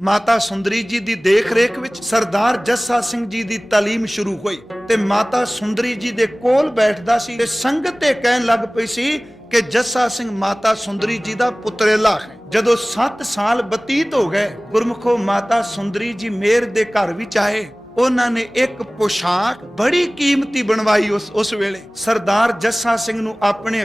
ਮਾਤਾ ਸੁੰਦਰੀ ਜੀ ਦੀ ਦੇਖ ਰੇਖ ਵਿੱਚ ਸਰਦਾਰ ਜੱਸਾ ਸਿੰਘ ਜੀ ਦੀ ਤਾਲੀਮ ਸ਼ੁਰੂ ਹੋਈ ਤੇ ਮਾਤਾ ਸੁੰਦਰੀ ਜੀ ਦੇ ਕੋਲ ਬੈਠਦਾ ਸੀ ਤੇ ਸੰਗਤ ਤੇ ਕਹਿਣ ਲੱਗ ਪਈ ਸੀ ਕਿ ਜੱਸਾ ਸਿੰਘ ਮਾਤਾ ਸੁੰਦਰੀ ਜੀ ਦਾ ਪੁੱਤਰੇਲਾ ਹੈ। ਜਦੋਂ 7 ਸਾਲ ਬਤੀਤ ਹੋ ਗਏ, ਗੁਰਮੁਖੋ ਮਾਤਾ ਸੁੰਦਰੀ ਜੀ ਮੇਰ ਦੇ ਘਰ ਵਿੱਚ ਆਏ। ਉਹਨਾਂ ਨੇ ਇੱਕ ਪੋਸ਼ਾਕ ਬੜੀ ਕੀਮਤੀ ਬਣਵਾਈ ਉਸ ਉਸ ਵੇਲੇ। ਸਰਦਾਰ ਜੱਸਾ ਸਿੰਘ ਨੂੰ ਆਪਣੇ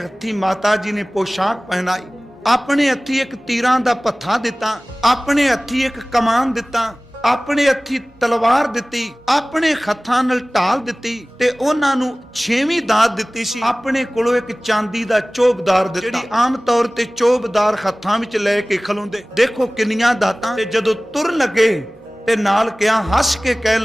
ਹੱਥੀ ਮਾਤਾ ਜੀ ਨੇ ਪੋਸ਼ਾਕ ਪਹਿਨਾਈ। ਆਪਣੇ ਹੱਥੀ ਇੱਕ ਤੀਰਾਂ ਦਾ ਪੱਥਾ ਦਿੱਤਾ, ਆਪਣੇ ਹੱਥੀ ਇੱਕ ਕਮਾਨ ਦਿੱਤਾ, ਆਪਣੇ ਹੱਥੀ ਤਲਵਾਰ ਦਿੱਤੀ, ਆਪਣੇ ਹੱਥਾਂ ਨਾਲ ਢਾਲ ਦਿੱਤੀ ਤੇ ਉਹਨਾਂ ਨੂੰ ਛੇਵੀਂ ਦਾਤ ਦਿੱਤੀ ਸੀ। ਆਪਣੇ ਕੋਲੋਂ ਇੱਕ ਚਾਂਦੀ ਦਾ ਚੋਬਦਾਰ ਦਿੱਤਾ। ਜਿਹੜੀ ਆਮ ਤੌਰ ਤੇ ਚੋਬਦਾਰ ਹੱਥਾਂ ਵਿੱਚ ਲੈ ਕੇ ਖਲੋਂਦੇ, ਦੇਖੋ ਕਿੰਨੀਆਂ ਦਾਤਾਂ। ਤੇ ਜਦੋਂ ਤੁਰ ਲੱਗੇ ਤੇ ਨਾਲ ਕਿਹਾ ਹੱਸ ਕੇ ਕਹਿਣ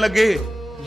ਲੱਗੇ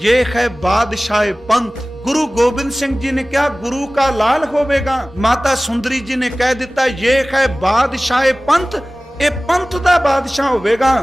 ਇਹ ਹੈ ਬਾਦਸ਼ਾਹ ਪੰਥ ਗੁਰੂ ਗੋਬਿੰਦ ਸਿੰਘ ਜੀ ਨੇ ਕਿਹਾ ਗੁਰੂ ਕਾ ਲਾਲ ਹੋਵੇਗਾ ਮਾਤਾ ਸੁੰਦਰੀ ਜੀ ਨੇ ਕਹਿ ਦਿੱਤਾ ਇਹ ਹੈ ਬਾਦਸ਼ਾਹ ਪੰਥ ਇਹ ਪੰਥ ਦਾ ਬਾਦਸ਼ਾਹ ਹੋਵੇਗਾ